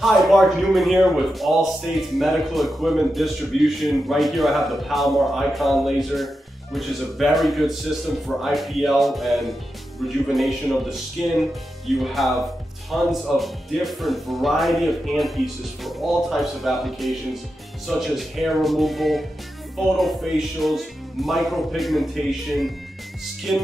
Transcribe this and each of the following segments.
Hi, Mark Newman here with All States Medical Equipment Distribution. Right here I have the Palomar Icon Laser, which is a very good system for IPL and rejuvenation of the skin. You have tons of different variety of handpieces for all types of applications, such as hair removal, photofacials, micropigmentation, skin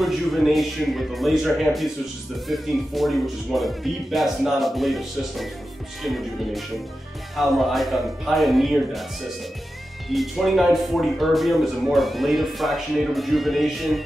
rejuvenation with the laser handpiece, which is the 1540, which is one of the best non-ablative systems for skin rejuvenation. Palomar Icon pioneered that system. The 2940 Erbium is a more ablative fractionator rejuvenation,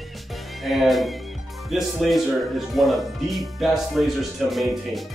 and this laser is one of the best lasers to maintain.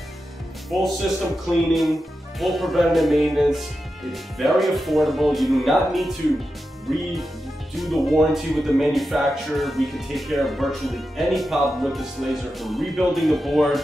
Full system cleaning, full preventative maintenance, it's very affordable. You do not need to redo the warranty with the manufacturer. We can take care of virtually any problem with this laser from rebuilding the board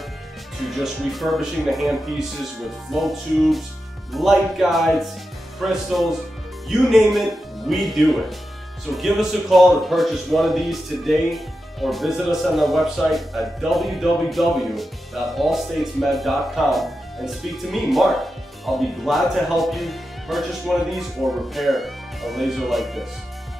to just refurbishing the hand pieces with flow tubes, light guides, crystals, you name it, we do it. So give us a call to purchase one of these today or visit us on our website at www.allstatesmed.com and speak to me, Mark. I'll be glad to help you purchase one of these or repair a laser like this.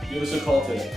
Give us a call today.